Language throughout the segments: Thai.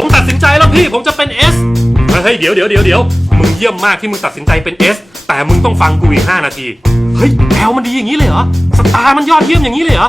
ผมตัดสินใจแล้วพี่ผมจะเป็น S เฮ้ยเดี๋ยวเดี๋ยวเดี๋ยวเดี๋ยวมึงเยี่ยมมากที่มึงตัดสินใจเป็น S แต่มึงต้องฟังกูอีก5นาที เฮ้ยแอลมันดีอย่างนี้เลยเหรอ สตาร์มันยอดเยี่ยมอย่างนี้เลยเหรอ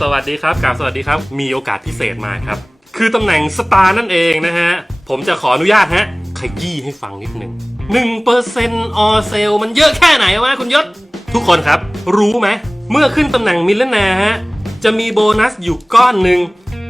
สวัสดีครับกราบสวัสดีครับ มีโอกาสพิเศษมาครับ คือตำแหน่งสตาร์นั่นเองนะฮะ ผมจะขออนุญาตฮะ ขยี้ให้ฟังนิดหนึ่งหนึ่งเปอร์เซ็นต์ออเซลมันเยอะแค่ไหนวะคุณยศ ทุกคนครับ รู้ไหม เมื่อขึ้นตำแหน่งมิลเลนแนร์ฮะ จะมีโบนัสอยู่ก้อนหนึ่ง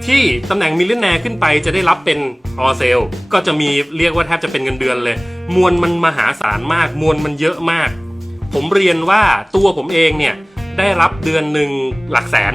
ที่ตำแหน่งมิลเลนแนร์ขึ้นไปจะได้รับเป็นออเซลก็จะมีเรียกว่าแทบจะเป็นเงินเดือนเลย มวลมันมหาศาลมาก มวลมันเยอะมาก ผมเรียนว่าตัวผมเองเนี่ยได้รับเดือนหนึ่งหลักแสน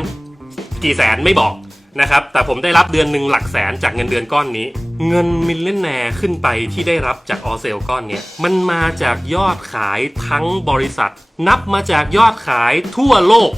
กี่แสนไม่บอกนะครับ แต่ผมได้รับเดือนหนึ่งหลักแสนจากเงินเดือนก้อนนี้ เงินมิลเลนแนร์ขึ้นไปที่ได้รับจากออเซลก้อนเนี้ยมันมาจากยอดขายทั้งบริษัท นับมาจากยอดขายทั่วโลก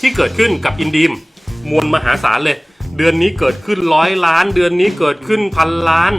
ที่เกิดขึ้นกับอินดีมมวลมหาศาลเลย เดือนนี้เกิดขึ้นร้อยล้าน เดือนนี้เกิดขึ้นพันล้าน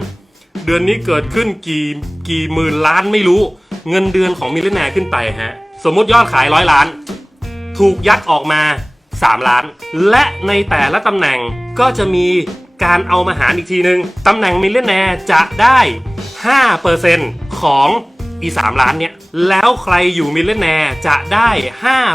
เดือนนี้เกิดขึ้นกี่กี่หมื่นล้านไม่รู้ เงินเดือนของมิลเลนแนร์ขึ้นไปฮะ สมมติยอดขายร้อยล้าน ถูกยัดออกมา 3 ล้าน และในแต่ละตำแหน่งก็จะมีการเอามาหารอีกทีนึง ตำแหน่งมิลเลนแนร์จะได้ 5%ของอี3ล้านเนี่ย แล้วใครอยู่มิลเลนแนร์จะได้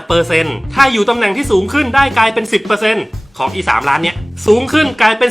5%ถ้าอยู่ตำแหน่งที่สูงขึ้นได้กลายเป็น 10% ของอี 3 ล้านเนี่ยสูงขึ้นกลายเป็น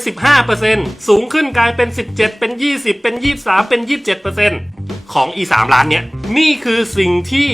15%สูงขึ้นกลายเป็น 17 เป็น 20 เป็น 23 เป็น 27%ของอี 3 ล้านเนี่ยนี่คือสิ่งที่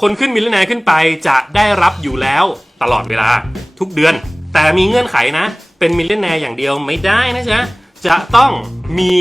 คนขึ้นมิลเลนแนร์ขึ้นไปจะได้รับอยู่แล้วตลอดเวลาทุกเดือน แต่มีเงื่อนไขนะ เป็นมิลเลนแนร์อย่างเดียวไม่ได้นะจ๊ะจะต้องมี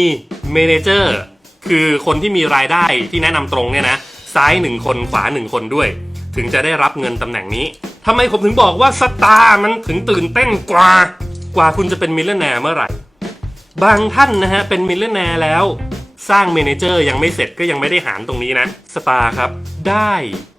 เมเนเจอร์คือคนที่มีรายได้ที่แนะนำตรงเนี่ยนะซ้ายหนึ่งคนขวาหนึ่งคนด้วย ถึงจะได้รับเงินตำแหน่งนี้ทำไมผมถึงบอกว่าสตาร์มันถึงตื่นเต้นกว่า กว่าคุณจะเป็นมิลเลนแนร์เมื่อไหร่ บางท่านนะฮะเป็นมิลเลนแนร์แล้ว สร้างเมนเจอร์ยังไม่เสร็จก็ยังไม่ได้หารตรงนี้นะสตาร์ครับ ได้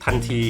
ทันที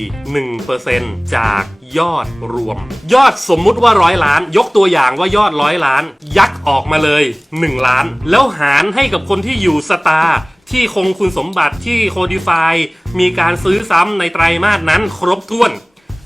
1%จากยอดรวม ยอดสมมุติว่าร้อยล้าน ยกตัวอย่างว่ายอดร้อยล้าน ยักออกมาเลย 1 ล้าน แล้วหารให้กับคนที่อยู่สตาร์ ที่คงคุณสมบัติที่โคดิฟายมีการซื้อซ้ำในไตรมาสนั้นครบถ้วน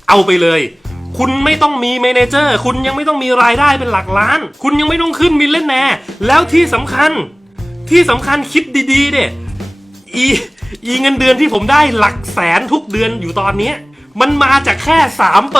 เอาไปเลย คุณไม่ต้องมีเมนเจอร์ คุณยังไม่ต้องมีรายได้เป็นหลักล้าน คุณยังไม่ต้องขึ้นมิลเลนแนร์แล้วที่สำคัญ ที่สำคัญคิดดีๆเด็อีอีเงินเดือนที่ผมได้หลักแสนทุกเดือนอยู่ตอนนี้ มันมาจากแค่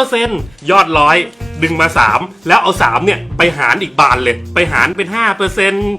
3%ยอดร้อย ดึงมา 3 แล้วเอา 3 เนี่ย ไปหารอีกบานเลย ไปหารเป็น 5%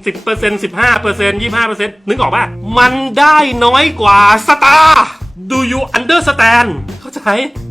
10% 15% 25%นึกออกป่ะ มันได้น้อยกว่าสตาร์ Do you understand เข้าใจ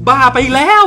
บ้าไปแล้ว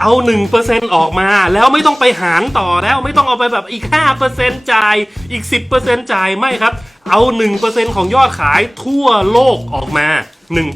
เอา 1%ออกมา แล้วไม่ต้องไปหารต่อแล้วไม่ต้องเอาไปแบบอีก 5%จ่ายอีก 10%จ่ายไม่ครับ เอา 1%ของยอดขายทั่วโลกออกมา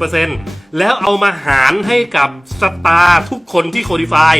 1%แล้วเอามาหารให้กับสตาร์ทุกคนที่โคดิฟาย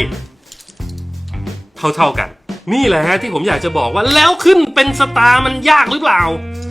เท่าๆกัน นี่แหละฮะที่ผมอยากจะบอกว่าแล้วขึ้นเป็นสตาร์มันยากหรือเปล่า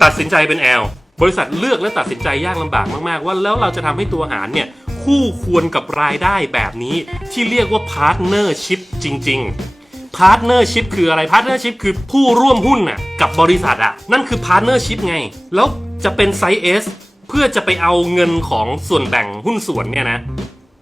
ตัดสินใจเป็นแอลบริษัทเลือกและตัดสินใจยากลำบากมากๆ ว่าแล้วเราจะทำให้ตัวหารเนี่ยคู่ควรกับรายได้แบบนี้ที่เรียกว่าพาร์ทเนอร์ชิพจริง ๆ พาร์ทเนอร์ชิพคืออะไรพาร์ทเนอร์ชิพคือผู้ร่วมหุ้นน่ะกับบริษัทอะนั่นคือพาร์ทเนอร์ชิพไง แล้วจะเป็นไซส์ S เพื่อจะไปเอาเงินของส่วนแบ่งหุ้นส่วนเนี่ยนะ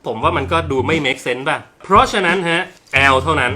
ผมว่ามันก็ดูไม่ make sense ป่ะ เพราะฉะนั้นฮะ L เท่านั้น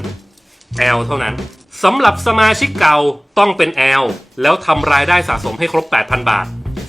L เท่านั้นสำหรับสมาชิกเก่าต้องเป็น L แล้วทำรายได้สะสมให้ครบ 8,000 บาท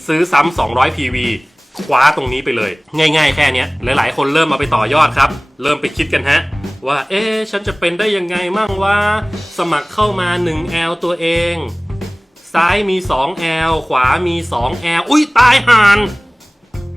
ซื้อซ้ำ200 PV คว้าตรงนี้ไปเลย ง่ายๆ แค่นี้ยหลายๆ คนเริ่มมาไปต่อยอดครับ เริ่มไปคิดกันฮะ ว่า เอ๊ะฉันจะเป็นได้ยังไงมั่งว่า สมัครเข้ามา 1L ตัวเอง ซ้ายมี 2L ขวามี 2L อุ้ยตายห่าน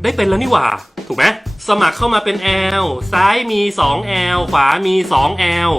ได้เป็นแล้วนี่หว่า ถูกไหมสมัครเข้ามาเป็น L ซ้ายมี 2L ขวามี 2L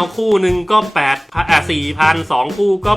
L คู่หนึ่งก็8พันอะ4,000 2คู่ก็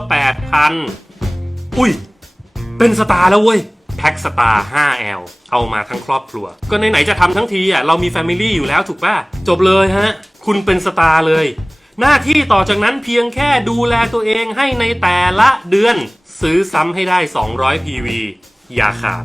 8,000อุ้ย เป็นสตาร์แล้วเว้ย แพ็กสตาร์ 5L เอามาทั้งครอบครัว ก็ไหนๆจะทำทั้งทีอะเรามีแฟมิลี่อยู่แล้วถูกป่ะ จบเลยฮะ คุณเป็นสตาร์เลย หน้าที่ต่อจากนั้นเพียงแค่ดูแลตัวเองให้ในแต่ละเดือน ซื้อซ้ำให้ได้ 200 PV อย่าขาด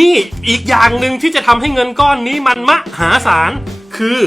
นี่อีกอย่างหนึ่งที่จะทำให้เงินก้อนนี้มันมหาศาล คือ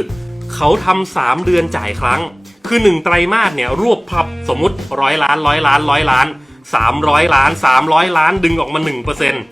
เขาทำสามเดือนจ่ายครั้ง คือหนึ่งไตรมาสเนี่ยรวบพับสมมติร้อยล้านร้อยล้านร้อยล้านสามร้อยล้านสามร้อยล้านดึงออกมาหนึ่งเปอร์เซ็นต์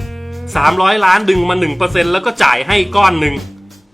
สามร้อยล้านดึงมาหนึ่งเปอร์เซ็นต์แล้วก็จ่ายให้ก้อนหนึ่ง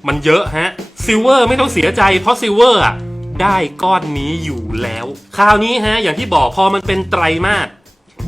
มันเยอะฮะซิลเวอร์ไม่ต้องเสียใจเพราะซิลเวอร์อะได้ก้อนนี้อยู่แล้ว คราวนี้ฮะอย่างที่บอกพอมันเป็นไตรมาส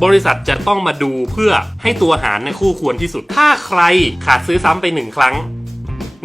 บริษัทจะต้องมาดูเพื่อให้ตัวหารในคู่ควรที่สุด ถ้าใครขาดซื้อซ้ำไปหนึ่งครั้ง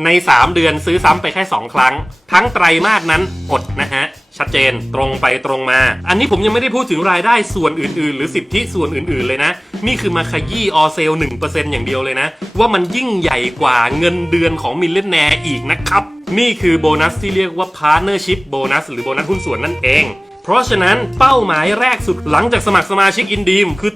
ใน 3 เดือนซื้อซ้ำไปแค่ 2 ครั้ง ทั้งไตรมาสนั้นอดนะฮะ ชัดเจนตรงไปตรงมา อันนี้ผมยังไม่ได้พูดถึงรายได้ส่วนอื่น ๆ หรือสิทธิส่วนอื่น ๆ เลยนะ นี่คือมาขยี้ออเซล1%อย่างเดียวเลยนะ ว่ามันยิ่งใหญ่กว่าเงินเดือนของมิลเลนแนร์อีกนะครับ นี่คือโบนัสที่เรียกว่า Partnership โบนัสหรือโบนัสหุ้นส่วนนั่นเองเพราะฉะนั้นเป้าหมายแรกสุดหลังจากสมัครสมาชิกอินดีม คือ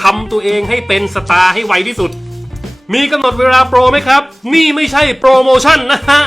ทำตัวเองให้เป็นสตาร์ให้ไวที่สุด มีกำหนดเวลาโปรไหมครับ นี่ไม่ใช่โปรโมชั่นนะฮะ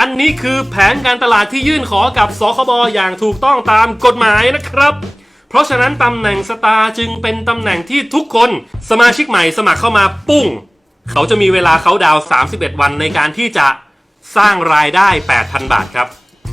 อันนี้คือแผนการตลาดที่ยื่นขอกับสคบอย่างถูกต้องตามกฎหมายนะครับ เพราะฉะนั้นตำแหน่งสตาร์จึงเป็นตำแหน่งที่ทุกคนสมาชิกใหม่สมัครเข้ามาปุ้ง เขาจะมีเวลาเขาดาว 31 วันในการที่จะสร้างรายได้ 8,000 บาทครับ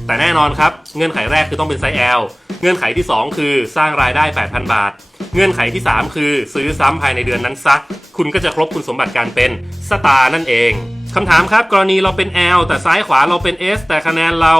แต่แน่นอนครับ เงื่อนไขแรกคือต้องเป็นไซส์ L เงื่อนไขที่ 2 คือสร้างรายได้ 8,000 บาท เงื่อนไขที่ 3 คือซื้อซ้ำภายในเดือนนั้นซักคุณก็จะครบคุณสมบัติการเป็นสตาร์นั่นเอง คำถามครับ กรณีเราเป็น L แต่ซ้ายขวาเราเป็น S แต่คะแนนเรา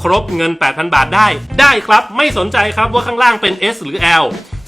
ครบเงิน 8,000 บาทได้ ได้ครับ ไม่สนใจครับว่าข้างล่างเป็น S หรือ L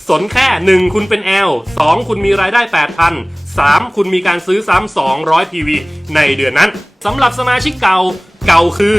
สนแค่ 1 คุณเป็น L 2 คุณมีรายได้ 8,000 3 คุณมีการซื้อซ้ำ200 PV ในเดือนนั้นสำหรับสมาชิกเก่าเก่าคือ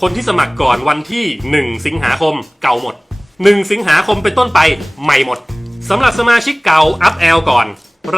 คนที่สมัครก่อนวันที่ 1 สิงหาคมเก่าหมด 1 สิงหาคมเป็นต้นไปใหม่หมดสำหรับสมาชิกเก่า up L ก่อน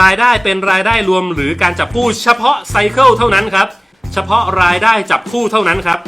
รายได้เป็นรายได้รวมหรือการจับคู่เฉพาะไซเคิลเท่านั้นครับ เฉพาะรายได้จับคู่เท่านั้นครับ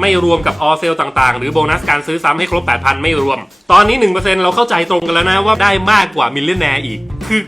ไม่รวมกับออเซลต่างๆ หรือโบนัสการซื้อซ้ำให้ครบ 8,000 ไม่รวม ตอนนี้ 1%เราเข้าใจตรงกันแล้วนะว่าได้มากกว่ามิลเลนแนร์อีก คือ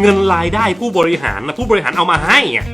เงินรายได้ผู้บริหารนะผู้บริหารเอามาให้อะ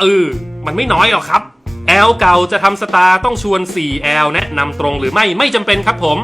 เออมันไม่น้อยหรอกครับแอลเก่าจะทำสตาร์ต้องชวน 4L แนะนำตรงหรือไม่ไม่จำเป็นครับผม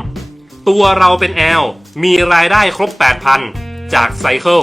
ตัวเราเป็น L มีรายได้ครบ 8,000 จากไซเคิล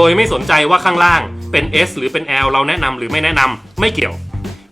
โดยไม่สนใจว่าข้างล่างเป็น S หรือเป็น L เราแนะนำหรือไม่แนะนำไม่เกี่ยว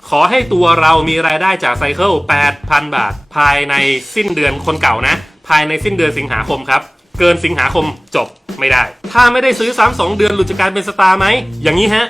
ขอให้ตัวเรามีรายได้จากไซเคิล8,000 บาท ภายในสิ้นเดือนคนเก่านะ ภายในสิ้นเดือนสิงหาคมครับ เกินสิงหาคมจบไม่ได้ ถ้าไม่ได้ซื้อซ้ำสองเดือนหลุดจากการเป็นสตาร์ไหม อย่างนี้ฮะ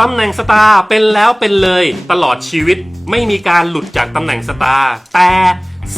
ตำแหน่งสตาร์เป็นแล้วเป็นเลยตลอดชีวิตไม่มีการหลุดจากตำแหน่งสตาร์แต่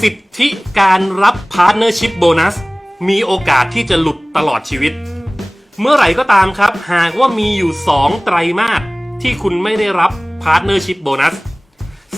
สิทธิการรับพาร์ n เนอร์ชิพโบนัสมีโอกาสที่จะหลุดตลอดชีวิต เมื่อไหร่ก็ตามครับ หากว่ามีอยู่ 2 ไตรมาสที่คุณไม่ได้รับพาร์ n เนอร์ชิพโบนัส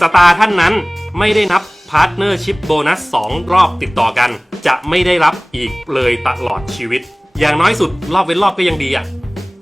สตาร์ท่านนั้นไม่ได้นับพาร์ n เนอร์ชิพโบนัส2รอบติดต่อกัน จะไม่ได้รับอีกเลยตลอดชีวิต อย่างน้อยสุดรอบเว้นรอบก็ยังดีอะ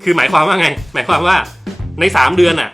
คือหมายความว่าไง หมายความว่าใน 3 เดือนอะ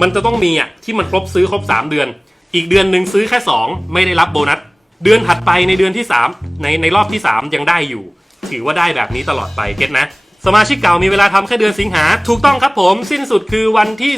มันจะต้องมีอะที่มันครบซื้อครบ 3 เดือน อีกเดือนหนึ่งซื้อแค่ 2 ไม่ได้รับโบนัส เดือนถัดไปในเดือนที่ 3 ในในรอบที่ 3 ยังได้อยู่ ถือว่าได้แบบนี้ตลอดไปเก็ตนะ สมาชิกเก่ามีเวลาทำแค่เดือนสิงหา ถูกต้องครับผมสิ้นสุดคือวันที่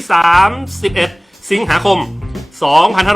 31 สิงหาคม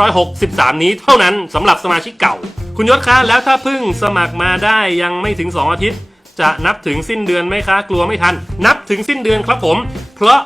2563 นี้เท่านั้นสำหรับสมาชิกเก่า คุณยศคะแล้วถ้าเพิ่งสมัครมาได้ยังไม่ถึง 2 อาทิตย์ จะนับถึงสิ้นเดือนไหมคะกลัวไม่ทัน นับถึงสิ้นเดือนครับผม เพราะ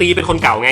ตีเป็นคนเก่าไง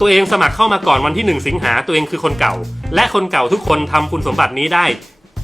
ตัวเองสมัครเข้ามาก่อนวันที่ 1 สิงหาตัวเองคือคนเก่า และคนเก่าทุกคนทำคุณสมบัตินี้ได้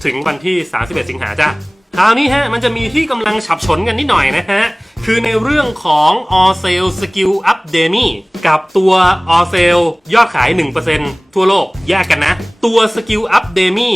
ถึงวันที่ 31 สิงหาจ้ะคราวนี้ฮะมันจะมีที่กำลังฉับฉนกันนิดหน่อยนะฮะ คือในเรื่องของ o r s a l e Skill Up Demi กับตัว o r s a l e ยอดขาย 1%ทั่วโลกแยกกันนะ ตัว Skill Up Demi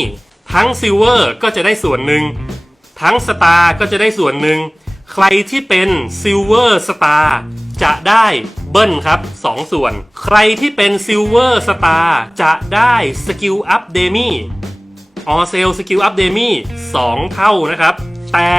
ทั้ง Silver ก็จะได้ส่วนหนึ่ง ทั้งสตาร์ก็จะได้ส่วนหนึ่ง ใครที่เป็นซิลเวอร์สตาร์จะได้เบิ้ลครับ 2 ส่วน ใครที่เป็นซิลเวอร์สตาร์จะได้สกิลอัพเดมี่ออเซลสกิลอัพเดมี่2เท่านะครับ แต่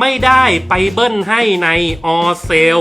ไม่ได้ไปเบิ้ลให้ในออเซล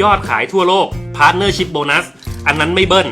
ยอดขายทั่วโลกพาร์ n เนอร์ชิพโบนัสอันนั้นไม่เบิ้ล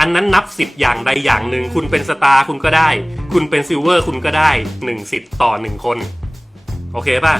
อันนั้นนับสิทธิ์อย่างใดอย่างหนึ่ง คุณเป็นสตาร์คุณก็ได้ คุณเป็นซิลเวอร์คุณก็ได้1สิทธิ์ต่อ 1 คน โอเคป่ะ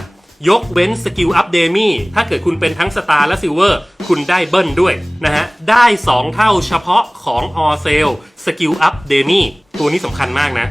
ยกเว้นสกิลอัพเดมี่ถ้าเกิดคุณเป็นทั้งสตาร์และซิลเวอร์คุณได้เบิ้ลด้วยนะฮะ ได้ 2 เท่าเฉพาะของออเซลสกิลอัพเดมี่ตัวนี้สำคัญมากนะ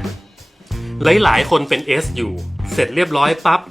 หลายๆ คนเป็น S อยู่ เสร็จเรียบร้อยปั๊บ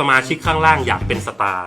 สมาชิกข้างล่างอยากเป็นสตาร์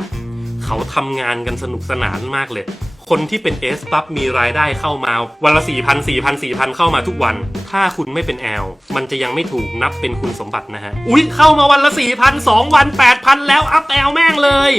เขาทำงานกันสนุกสนานมากเลย คนที่เป็น S ปั๊บมีรายได้เข้ามาวันละ4 0 0 0 4 0 0 4,000 เข้ามาทุกวัน ถ้าคุณไม่เป็น L มันจะยังไม่ถูกนับเป็นคุณสมบัตินะฮะ อุ๊ย เข้ามาวันละ4,000 2วัน 8,000 แล้วอัพ L แม่งเลย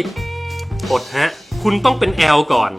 อดฮะ คุณต้องเป็น L ก่อน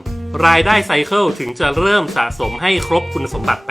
รายได้ไซเคิลถึงจะเริ่มสะสมให้ครบคุณสมบัติ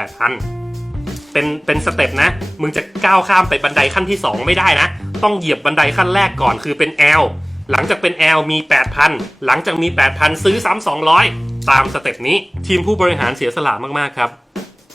8,000เป็นเป็นสเต็ปนะ มึงจะก้าวข้ามไปบันไดขั้นที่ 2 ไม่ได้นะ ต้องเหยียบบันไดขั้นแรกก่อนคือเป็น L หลังจากเป็น L มี 8,000 หลังจากมี 8,000 ซื้อซ้ำ200 ตามสเต็ปนี้ ทีมผู้บริหารเสียสละมากๆครับ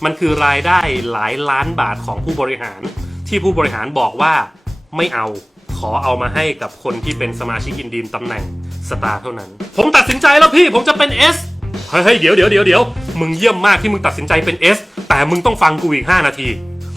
มันคือรายได้หลายล้านบาทของผู้บริหาร ที่ผู้บริหารบอกว่าไม่เอาขอเอามาให้กับคนที่เป็นสมาชิกอินดีมตำแหน่งสตาร์เท่านั้น ผมตัดสินใจแล้วพี่ผมจะเป็น S เฮ้ยเฮ้ยเดี๋ยวเดี๋ยวเดี๋ยวเดี๋ยวมึงเยี่ยมมากที่มึงตัดสินใจเป็น S แต่มึงต้องฟังกูอีก 5 นาที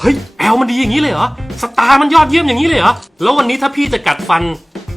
เฮ้ยแอลมันดีอย่างนี้เลยเหรอสตาร์มันยอดเยี่ยมอย่างนี้เลยเหรอแล้ววันนี้ถ้าพี่จะกัดฟัน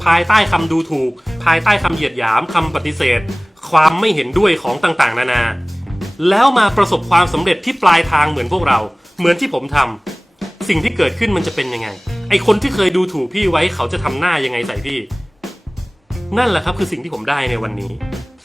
ภายใต้คำดูถูก ภายใต้คำเหยียดหยามคำปฏิเสธ ความไม่เห็นด้วยของต่างๆ นานา แล้วมาประสบความสำเร็จที่ปลายทางเหมือนพวกเรา เหมือนที่ผมทำสิ่งที่เกิดขึ้นมันจะเป็นยังไง ไอคนที่เคยดูถูกพี่ไว้เขาจะทำหน้ายังไงใส่พี่ นั่นแหละครับคือสิ่งที่ผมได้ในวันนี้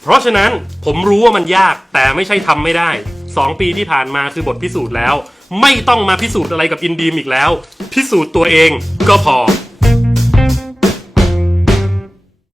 เพราะฉะนั้นผมรู้ว่ามันยากแต่ไม่ใช่ทำไม่ได้ 2 ปีที่ผ่านมาคือบทพิสูจน์แล้ว ไม่ต้องมาพิสูจน์อะไรกับอินดีมอีกแล้ว พิสูจน์ตัวเองก็พอ